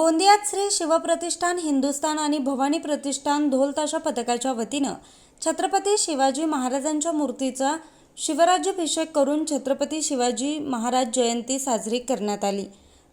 गोंदियात श्री शिवप्रतिष्ठान हिंदुस्थान आणि भवानी प्रतिष्ठान ढोलताशा पथकाच्या वतीनं छत्रपती शिवाजी महाराजांच्या मूर्तीचा शिवराज्याभिषेक करून छत्रपती शिवाजी महाराज जयंती साजरी करण्यात आली.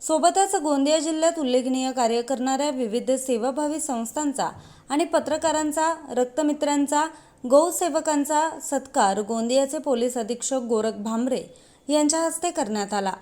सोबतच गोंदिया जिल्ह्यात उल्लेखनीय कार्य करणाऱ्या विविध सेवाभावी संस्थांचा आणि पत्रकारांचा रक्तमित्रांचा गौसेवकांचा सत्कार गोंदियाचे पोलीस अधीक्षक गोरख भांबरे यांच्या हस्ते करण्यात आला.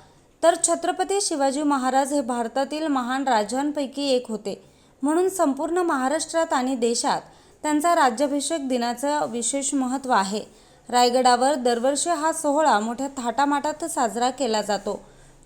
तर छत्रपती शिवाजी महाराज हे भारतातील महान राजांपैकी एक होते. म्हणून संपूर्ण महाराष्ट्रात आणि देशात त्यांचा राज्याभिषेक दिनाचं विशेष महत्त्व आहे. रायगडावर दरवर्षी हा सोहळा मोठ्या थाटामाटात साजरा केला जातो.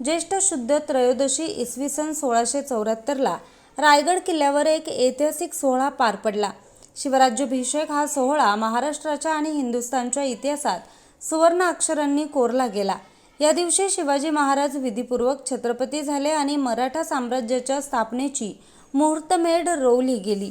ज्येष्ठ शुद्ध त्रयोदशी इसवी सन सोळाशे चौऱ्याहत्तरला रायगड किल्ल्यावर एक ऐतिहासिक सोहळा पार पडला. शिवराज्याभिषेक हा सोहळा महाराष्ट्राच्या आणि हिंदुस्थानच्या इतिहासात सुवर्ण अक्षरांनी कोरला गेला. या दिवशी शिवाजी महाराज विधीपूर्वक छत्रपती झाले आणि मराठा साम्राज्याच्या स्थापनेची मुहूर्तमेढ रोवली गेली.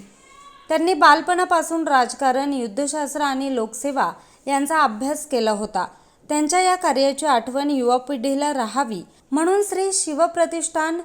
त्यांनी बालपणापासून राजकारण युद्धशास्त्र आणि लोकसेवा यांचा अभ्यास केला होता. त्यांच्या या कार्याची आठवण युवा पिढीला राहावी म्हणून श्री शिवप्रतिष्ठान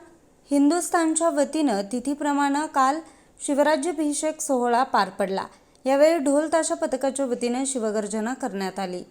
हिंदुस्थानच्या वतीनं तिथीप्रमाणे काल शिवराज्याभिषेक सोहळा पार पडला. यावेळी ढोल ताशा पथकाच्या वतीनं शिवगर्जना करण्यात आली.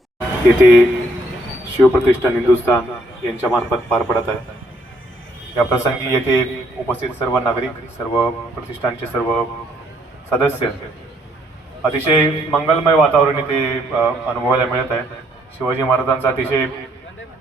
शिवप्रतिष्ठान हिंदुस्थान यांच्या मार्फत पार पडत आहे. या प्रसंगी येथे उपस्थित सर्व नागरिक सर्व प्रतिष्ठानचे सर्व सदस्य अतिशय मंगलमय वातावरण इथे अनुभवायला मिळत आहे. शिवाजी महाराजांचा अतिशय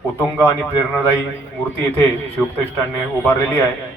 उत्तुंग आणि प्रेरणादायी मूर्ती येथे शिवप्रतिष्ठानने उभारलेली आहे.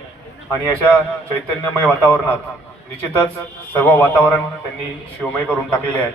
आणि अशा चैतन्यमय वातावरणात निश्चितच सर्व वातावरण त्यांनी शिवमय करून टाकलेले आहे.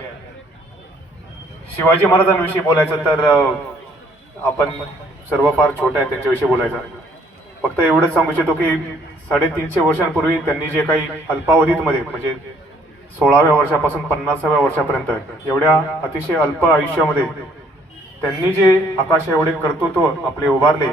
शिवाजी महाराजांविषयी बोलायचं तर आपण सर्व फार छोटे आहे त्यांच्याविषयी बोलायचं. फक्त एवढंच सांगू इच्छितो की साडेतीनशे वर्षांपूर्वी त्यांनी जे काही अल्पावधीतमध्ये म्हणजे सोळाव्या वर्षापासून पन्नासाव्या वर्षापर्यंत एवढ्या अतिशय अल्प आयुष्यामध्ये त्यांनी जे आकाश एवढे कर्तृत्व आपले उभारले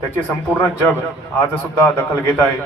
त्याचे संपूर्ण जग आज सुद्धा दखल घेत आहे.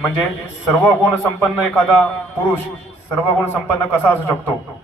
म्हणजे सर्व गुण संपन्न एखादा पुरुष सर्व गुण संपन्न कसा असू शकतो?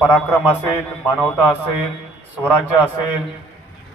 पराक्रम असेल मानवता असेल स्वराज्य असेल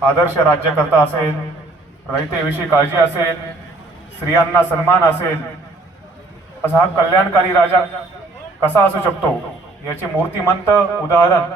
आदर्श राज्यकर्ता असेल रयतेविषयी काळजी असेल स्त्रियांना सन्मान असेल असा हा कल्याणकारी राजा कसा असू शकतो याचे मूर्तिमंत उदाहरण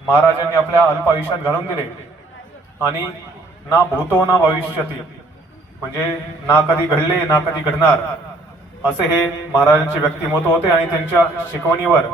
महाराजांनी आपल्या अल्प आयुष्यात घालून दिले. आणि ना भूतो ना भविष्यती. म्हणजे ना कधी घडले ना कधी घडणार असे हे महाराजांचे व्यक्तिमत्व होते आणि त्यांच्या शिकवणीवर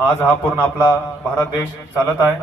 आज हा पूर्ण आपला भारत देश चालत आहे.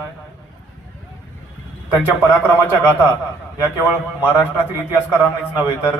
त्यांच्या पराक्रमाच्या गाथा या केवळ महाराष्ट्रातील इतिहासकारांनीच नव्हे तर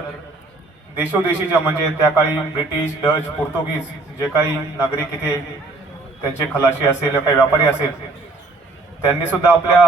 देशोदेशीच्या म्हणजे त्या काळी ब्रिटिश डच पोर्तुगीज जे काही नागरिक इथे त्यांचे खलाशी असेल काही व्यापारी असेल त्यांनी सुद्धा आपल्या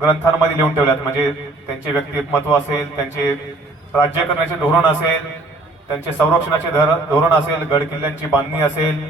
ग्रंथांमध्ये लिहून ठेवल्यात. म्हणजे त्यांचे व्यक्तिमत्व असेल त्यांचे राज्य करण्याचे धोरण असेल त्यांचे संरक्षणाचे धर धोरण असेल गड किल्ल्यांची बांधणी असेल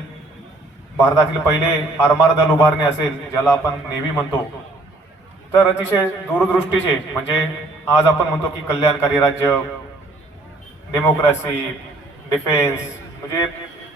भारतातील पहिले आरमार दल उभारणे असेल ज्याला आपण नेव्ही म्हणतो. तर अतिशय दूरदृष्टीचे म्हणजे आज आपण म्हणतो की कल्याणकारी राज्य डेमोक्रेसी डिफेन्स म्हणजे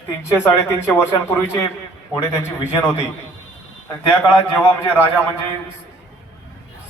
तीनशे साडेतीनशे वर्षांपूर्वीचे पुढे त्यांची विजन होती. आणि त्या काळात जेव्हा म्हणजे राजा म्हणजे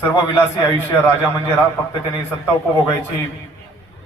सर्व विलासी आयुष्य राजा म्हणजे रा फक्त त्यांनी सत्ता उपभोगायची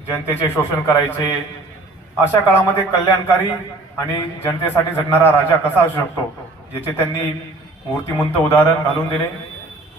जनतेचे शोषण करायचे अशा काळामध्ये कल्याणकारी आणि जनतेसाठी झटणारा राजा कसा असू शकतो याचे त्यांनी मूर्तिमंत उदाहरण घालून दिले.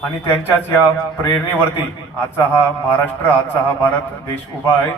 आणि त्यांच्याच या प्रेरणेवरती आजचा हा महाराष्ट्र आजचा हा भारत देश उभा आहे.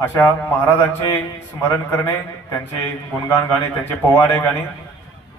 अशा महाराजांचे स्मरण करणे त्यांचे गुणगान गाणे त्यांचे पोवाडे गाणे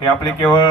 हे आपले केवळ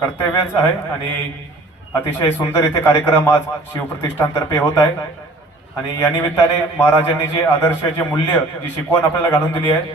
कर्तव्यच आहे आणि अतिशय सुंदर इथे कार्यक्रम आज शिवप्रतिष्ठानतर्फे होत आहे. आणि या निमित्ताने महाराजांनी जे आदर्श जे मूल्य जी शिकवण आपल्याला घालून दिली आहे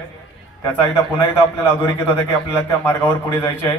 त्याचा एकदा पुन्हा एकदा आपल्याला अधोरेखित होता की आपल्याला त्या मार्गावर पुढे जायचे आहे.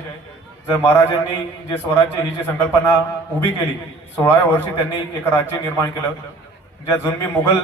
जर महाराजांनी जे स्वराज्य ही जी संकल्पना उभी केली सोळाव्या वर्षी त्यांनी एक राज्य निर्माण केलं ज्या जुन्मी मुघल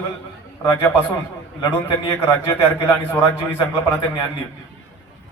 राज्यापासून लढून त्यांनी एक राज्य तयार केलं आणि स्वराज्य ही संकल्पना त्यांनी आणली.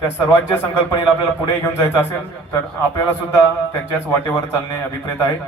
त्या सर्वाज्य संकल्पनेला आपल्याला पुढे घेऊन जायचं असेल तर आपल्याला सुद्धा त्यांच्याच वाटेवर चालणे अभिप्रेत आहे.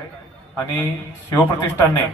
आणि शिवप्रतिष्ठानने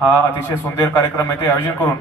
हा अतिशय सुंदर कार्यक्रम येथे आयोजन करून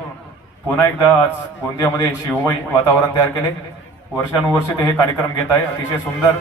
पुन्हा एकदा आज गोंदियामध्ये शिवमय वातावरण तयार केले. वर्षानुवर्षे ते हे कार्यक्रम घेत आहे. अतिशय सुंदर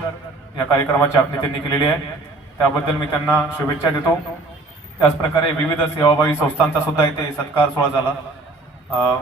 या कार्यक्रमाची आखणी त्यांनी केलेली आहे. त्याबद्दल मी त्यांना शुभेच्छा देतो. त्याचप्रकारे विविध सेवाभावी संस्थांचा सुद्धा इथे सत्कार सोहळा झाला.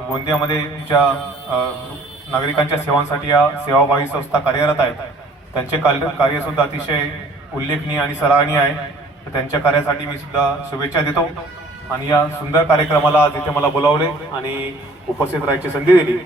गोंदियामध्ये ज्या नागरिकांच्या सेवांसाठी या सेवाभावी संस्था कार्यरत आहेत त्यांचे कार्य कार्यसुद्धा अतिशय उल्लेखनीय आणि सराहनीय आहे. तर त्यांच्या कार्यासाठी मी सुद्धा शुभेच्छा देतो. आणि या सुंदर कार्यक्रमाला आज इथे मला बोलावले आणि उपस्थित राहायची संधी दिली.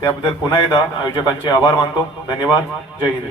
त्याबद्दल पुन्हा एकदा आयोजकांचे आभार मानतो. धन्यवाद. जय हिंद.